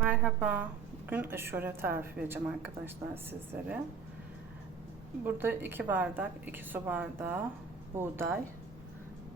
Merhaba. Bugün aşure tarifi vereceğim arkadaşlar sizlere. Burada 2 bardak, 2 su bardağı buğday,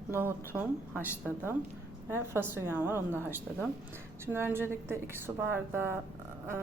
nohutum haşladım ve fasulyem var onu da haşladım. Şimdi öncelikle 2 su bardağı e,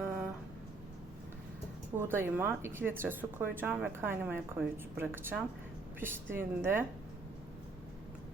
buğdayıma 2 litre su koyacağım ve kaynamaya koy, bırakacağım. Piştiğinde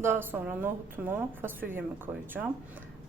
daha sonra nohutumu, fasulyemi koyacağım.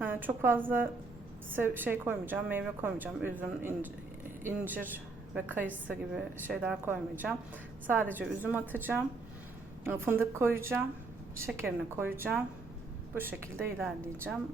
E, çok fazla şey koymayacağım, meyve koymayacağım. Üzüm, inc- incir ve kayısı gibi şeyler koymayacağım. Sadece üzüm atacağım. Fındık koyacağım. Şekerini koyacağım. Bu şekilde ilerleyeceğim.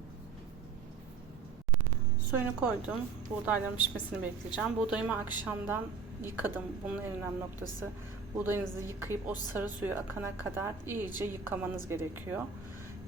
Suyunu koydum. Buğdayların pişmesini bekleyeceğim. Buğdayımı akşamdan yıkadım. Bunun en önemli noktası. Buğdayınızı yıkayıp o sarı suyu akana kadar iyice yıkamanız gerekiyor.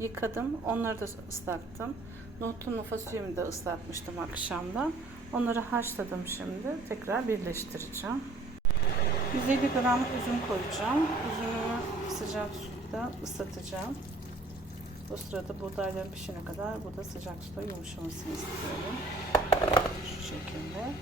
Yıkadım. Onları da ıslattım. Nohutumla fasulyemi de ıslatmıştım akşamda. Onları haşladım şimdi. Tekrar birleştireceğim. 150 gram üzüm koyacağım. Üzümümü sıcak suda ıslatacağım. Bu sırada buğdayların pişene kadar burada sıcak suda yumuşamasını istiyorum. Şu şekilde.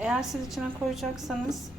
Eğer siz içine koyacaksanız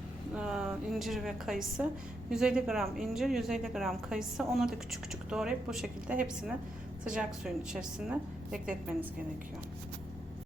incir ve kayısı 150 gram incir, 150 gram kayısı onları da küçük küçük doğrayıp bu şekilde hepsini sıcak suyun içerisine bekletmeniz gerekiyor.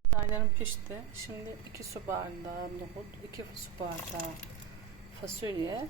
Buğdaylarım pişti. Şimdi 2 su bardağı nohut, 2 su bardağı fasulye,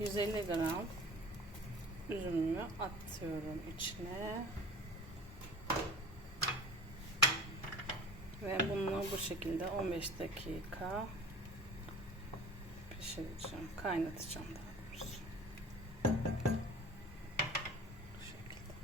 150 gram üzümümü atıyorum içine. Ve bunu bu şekilde 15 dakika pişireceğim. Kaynatacağım daha doğrusu. Bu şekilde.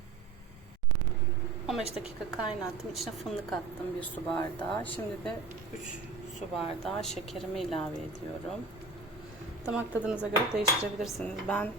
15 dakika kaynattım. İçine fındık attım bir su bardağı. Şimdi de 3 su bardağı şekerimi ilave ediyorum. Damak tadınıza göre değiştirebilirsiniz. Ben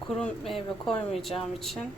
kuru meyve koymayacağım için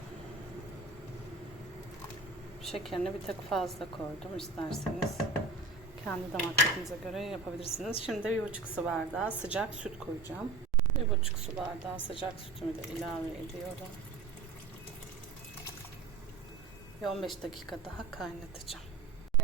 şekerini bir tık fazla koydum isterseniz. Kendi damak tadınıza göre yapabilirsiniz. Şimdi bir buçuk su bardağı sıcak süt koyacağım. Bir buçuk su bardağı sıcak sütümü de ilave ediyorum. Ve 15 dakika daha kaynatacağım.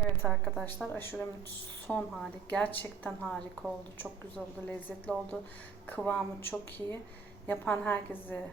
Evet arkadaşlar aşuremin son hali gerçekten harika oldu. Çok güzel oldu, lezzetli oldu. Kıvamı çok iyi. Yapan herkese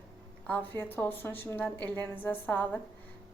afiyet olsun. Şimdiden ellerinize sağlık.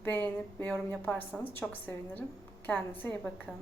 Beğenip bir yorum yaparsanız çok sevinirim. Kendinize iyi bakın.